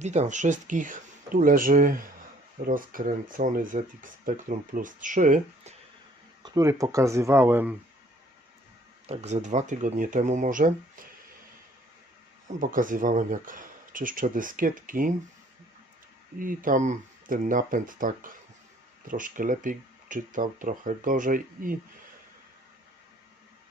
Witam wszystkich. Tu leży rozkręcony ZX Spectrum Plus 3, który pokazywałem tak ze dwa tygodnie temu może. Pokazywałem jak czyszczę dyskietki i tam ten napęd tak troszkę lepiej czytał, trochę gorzej i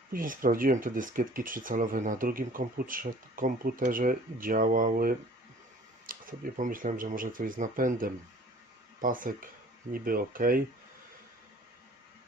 później sprawdziłem te dyskietki trzycalowe na drugim komputerze, komputerze działały sobie pomyślałem, że może coś z napędem. Pasek niby ok.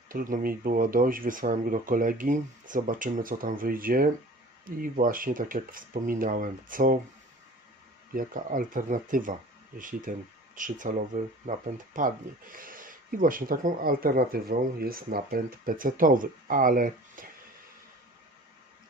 Trudno mi było dojść, wysłałem go do kolegi. Zobaczymy co tam wyjdzie. I właśnie tak jak wspominałem, co, jaka alternatywa, jeśli ten trzycalowy napęd padnie. I właśnie taką alternatywą jest napęd PC-towy, ale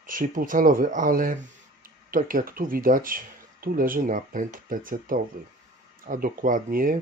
3,5 calowy, ale tak jak tu widać, tu leży napęd PC-towy, a dokładnie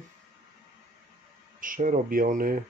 przerobiony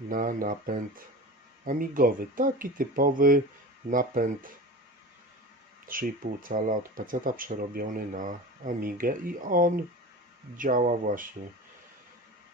na napęd amigowy. Taki typowy napęd 3,5 cala od PC przerobiony na Amigę i on działa właśnie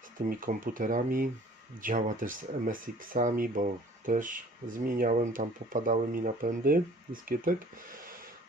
z tymi komputerami. Działa też z MSX-ami, bo też zmieniałem, tam popadały mi napędy dyskietek.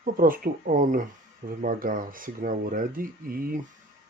Po prostu on wymaga sygnału ready i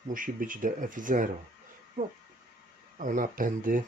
musi być DF0. No, a napędy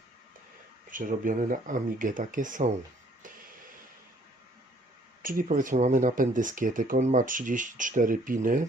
przerobione na Amigę takie są. Czyli powiedzmy mamy napęd dyskietek, on ma 34 piny,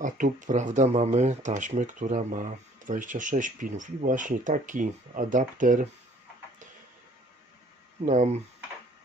a tu prawda mamy taśmę, która ma 26 pinów i właśnie taki adapter nam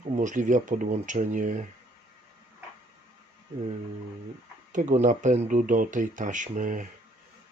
umożliwia podłączenie tego napędu do tej taśmy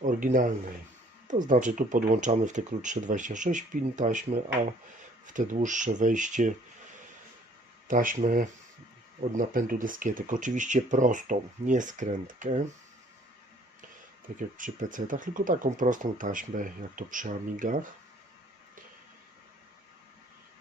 oryginalnej. To znaczy tu podłączamy w te krótsze 26 pin taśmy, a w te dłuższe wejście taśmę od napędu dyskietek. Oczywiście prostą, nie skrętkę, tak jak przy PC-tach, tylko taką prostą taśmę, jak to przy Amigach.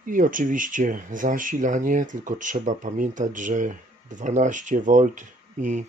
I oczywiście zasilanie, tylko trzeba pamiętać, że 12V i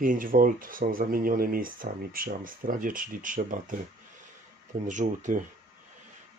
5V są zamienione miejscami przy Amstradzie, czyli trzeba te, ten żółty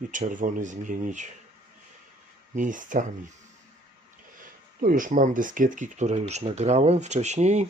i czerwony zmienić miejscami. Tu już mam dyskietki, które już nagrałem wcześniej.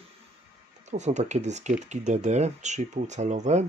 To są takie dyskietki DD 3,5 calowe.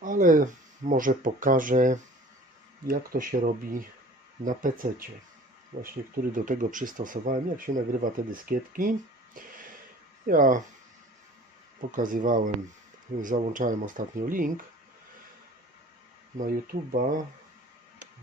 Ale może pokażę jak to się robi na PC. Właśnie, który do tego przystosowałem, jak się nagrywa te dyskietki. Ja pokazywałem, załączałem ostatnio link na YouTube'a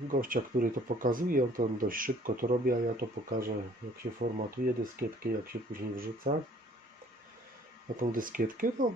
gościa, który to pokazuje, on to dość szybko to robi, a ja to pokażę, jak się formatuje dyskietkę, jak się później wrzuca na tą dyskietkę. No,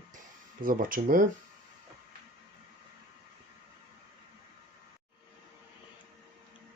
zobaczymy.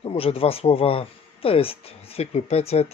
No może dwa słowa. To jest zwykły PC,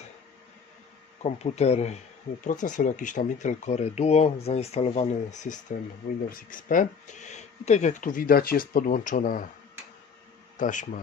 komputer, procesor jakiś tam Intel Core Duo, zainstalowany system Windows XP. I tak jak tu widać jest podłączona taśma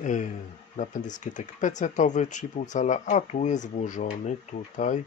yy, napęd dyskietek PC-towy 3,5 cala, a tu jest włożony tutaj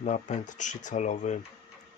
napęd 3-calowy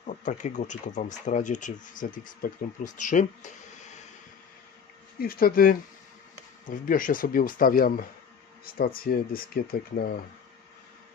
od takiego czy to w Amstradzie, czy w ZX Spectrum Plus 3 i wtedy w BIOSie sobie ustawiam stację dyskietek na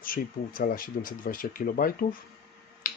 3,5 cala 720 KB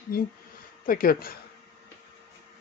i tak jak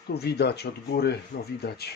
tu widać od góry, no widać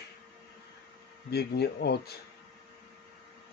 biegnie od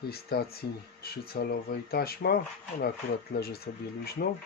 tej stacji 3-calowej taśma. Ona akurat leży sobie luźno.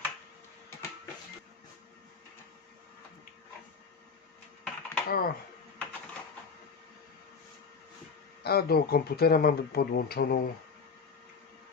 A a do komputera mamy podłączoną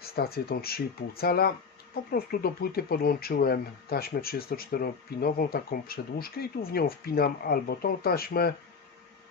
stację tą 3,5 cala. Po prostu do płyty podłączyłem taśmę 34-pinową, taką przedłużkę i tu w nią wpinam albo tą taśmę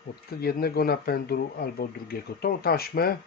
od jednego napędu, albo od drugiego. Tą taśmę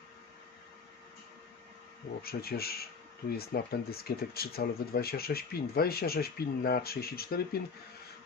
bo przecież tu jest napęd dyskietek 3-calowy 26 pin. 26 pin na 34 pin.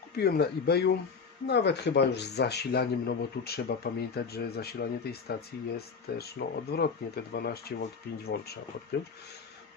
Kupiłem na eBayu nawet chyba już z zasilaniem, no bo tu trzeba pamiętać, że zasilanie tej stacji jest też no, odwrotnie, te 12V, 5V trzeba podpiąć.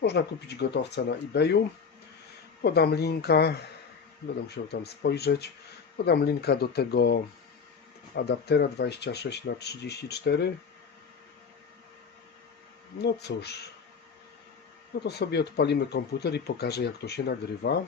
Można kupić gotowca na eBayu. Podam linka Będę musiał tam spojrzeć. Podam linka do tego adaptera 26 na 34 no cóż no to sobie odpalimy komputer i pokażę jak to się nagrywa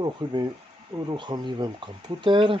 uruchomiłem, uruchomiłem komputer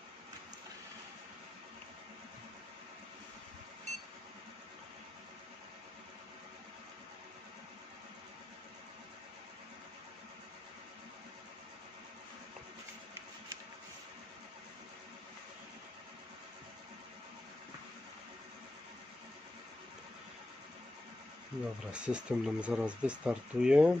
Dobra, system nam zaraz wystartuje.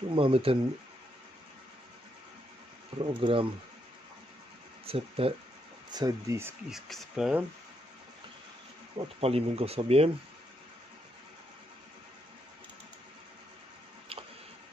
Tu mamy ten program CP C-Disk XP. Odpalimy go sobie.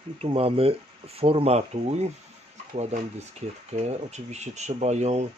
I tu mamy formatuj. Wkładam dyskietkę. Oczywiście trzeba ją.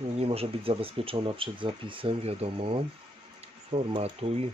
no Nie może być zabezpieczona przed zapisem, wiadomo. Formatuj.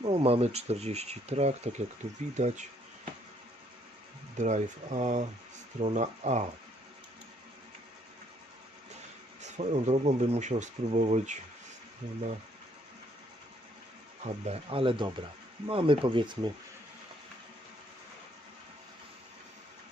No, mamy 40 trak, tak jak tu widać. Drive A, strona A. Swoją drogą bym musiał spróbować strona AB, ale dobra. Mamy powiedzmy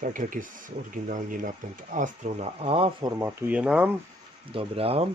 tak jak jest oryginalnie napęd A, strona A, formatuje nam. Dobra.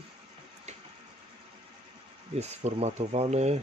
Jest sformatowane.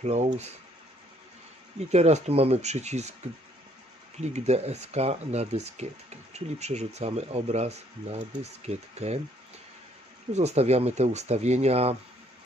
Close. I teraz tu mamy przycisk plik DSK na dyskietkę, czyli przerzucamy obraz na dyskietkę. Tu zostawiamy te ustawienia.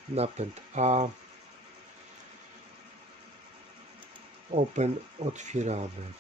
Napęd A. Open otwieramy.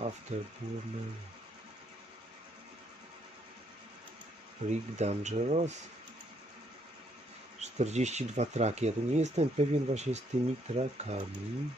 Afterburner. Rig Dangerous. 42 traki. Ja tu nie jestem pewien właśnie z tymi trakami.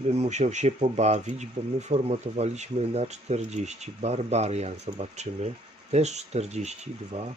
Bym musiał się pobawić, bo my formatowaliśmy na 40. Barbarian zobaczymy. Też 42.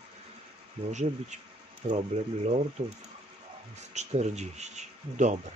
Może być problem. Lord of jest 40. Dobra.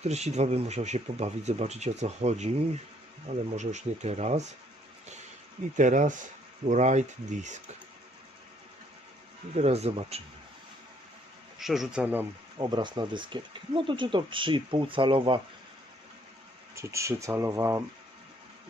42 bym musiał się pobawić, zobaczyć o co chodzi, ale może już nie teraz. I teraz write disk. I teraz zobaczymy. Przerzuca nam obraz na dyskietkę. No to czy to 3,5 calowa, czy 3 calowa,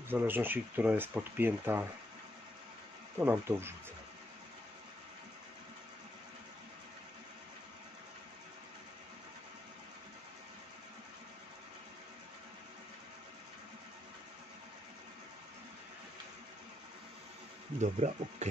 w zależności, która jest podpięta, to nam to wrzuca. Dobra, ok.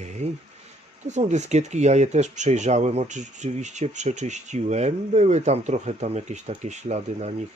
To są dyskietki, ja je też przejrzałem, oczywiście przeczyściłem. Były tam trochę tam jakieś takie ślady na nich.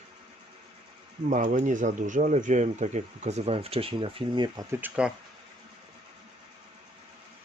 Małe, nie za duże, ale wziąłem, tak jak pokazywałem wcześniej na filmie, patyczka.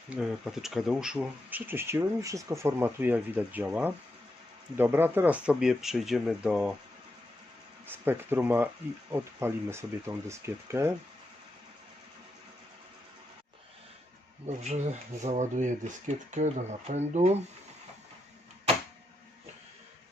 e, Patyczka do uszu. Przeczyściłem i wszystko formatuje, jak widać działa. Dobra, teraz sobie przejdziemy do Spektruma i odpalimy sobie tą dyskietkę. Dobrze, załaduję dyskietkę do napędu.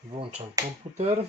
Włączam komputer.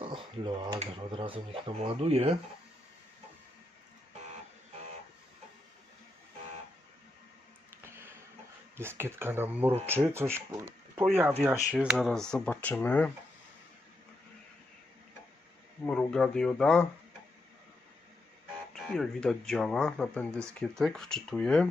O, Loader od razu niech nam ładuje. Dyskietka nam mruczy, coś po- pojawia się, zaraz zobaczymy. Mruga dioda. Czyli jak widać działa, napęd dyskietek wczytuje.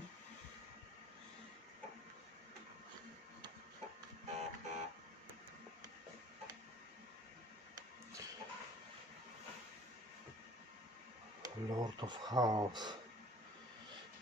Lord of Chaos.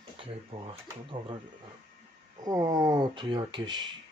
Okej, bo to dobra. O, tu jakieś.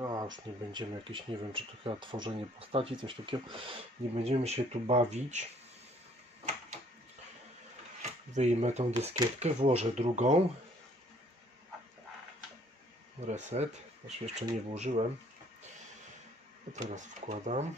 A, już nie będziemy jakieś, nie wiem, czy to chyba tworzenie postaci, coś takiego. Nie będziemy się tu bawić. Wyjmę tą dyskietkę, włożę drugą. Reset. Też jeszcze nie włożyłem. Teraz wkładam.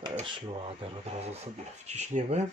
Też loader od razu sobie wciśniemy.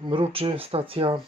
Mruczy stacja,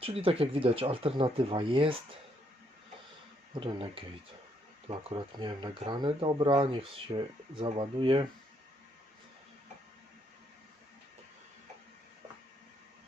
czyli tak jak widać alternatywa jest. Renegade. Tu akurat miałem nagrane. Dobra, niech się załaduje.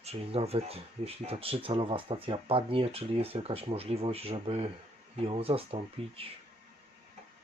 Czyli nawet jeśli ta trzycalowa stacja padnie, czyli jest jakaś możliwość, żeby ją zastąpić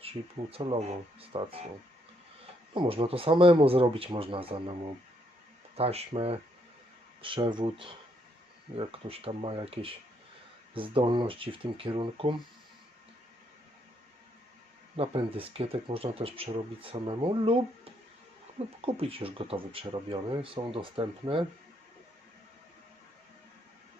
3,5 calową stacją. No można to samemu zrobić, można samemu taśmę, przewód, jak ktoś tam ma jakieś zdolności w tym kierunku. Napęd dyskietek można też przerobić samemu lub, lub kupić już gotowy przerobiony. Są dostępne.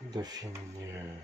Definie.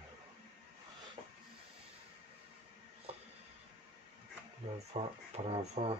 Lewa, prawa,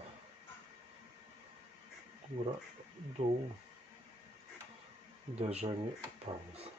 góra, dół, uderzenie, pauza.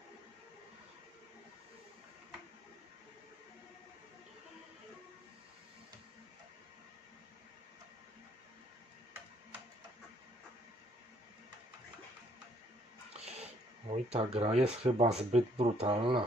Ta gra jest chyba zbyt brutalna.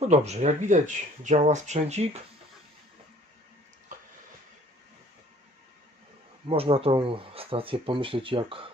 No dobrze, jak widać działa sprzęcik. Można tą stację pomyśleć jak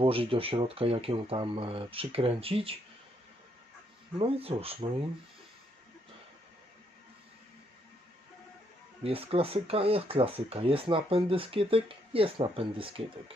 włożyć do środka, jak ją tam e, przykręcić. No i cóż, no i jest klasyka, jest klasyka. Jest napęd dyskietek, jest napęd dyskietek.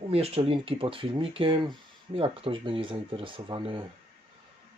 Umieszczę linki pod filmikiem. Jak ktoś będzie zainteresowany,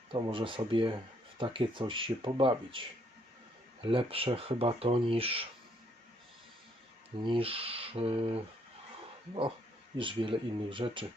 to może sobie w takie coś się pobawić. Lepsze chyba to niż niż yy, no, niż wiele innych rzeczy.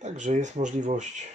Także jest możliwość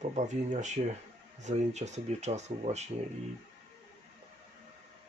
pobawienia się, zajęcia sobie czasu właśnie i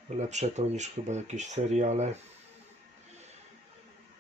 lepsze to niż chyba jakieś seriale.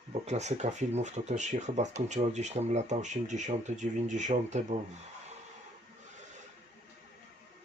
Bo klasyka filmów to też się chyba skończyła gdzieś tam lata 80., 90., bo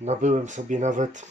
nabyłem sobie nawet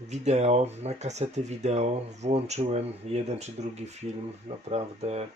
wideo, na kasety wideo, włączyłem jeden czy drugi film, naprawdę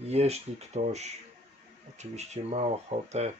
jeśli ktoś oczywiście ma ochotę,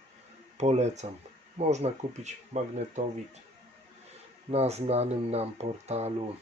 polecam. Można kupić magnetowid na znanym nam portalu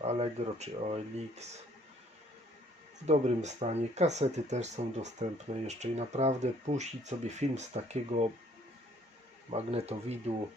Allegro czy OLX w dobrym stanie. Kasety też są dostępne jeszcze i naprawdę puścić sobie film z takiego magnetowidu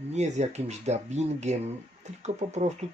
nie z jakimś dubbingiem, tylko po prostu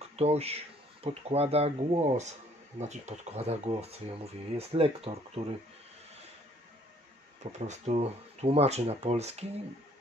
ktoś podkłada głos. Znaczy podkłada głos, co ja mówię. Jest lektor, który po prostu tłumaczy na polski,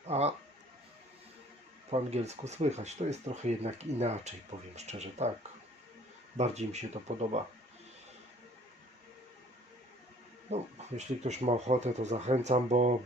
a po angielsku słychać. To jest trochę jednak inaczej, powiem szczerze, tak. Bardziej mi się to podoba. No, jeśli ktoś ma ochotę, to zachęcam, bo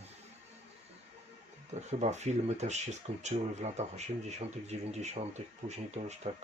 te chyba filmy też się skończyły w latach 80., 90., później to już tak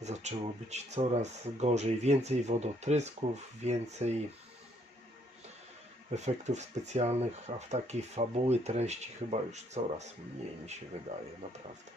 zaczęło być coraz gorzej. Więcej wodotrysków, więcej efektów specjalnych, a w takiej fabuły treści chyba już coraz mniej mi się wydaje, naprawdę.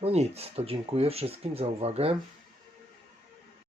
No nic, to dziękuję wszystkim za uwagę.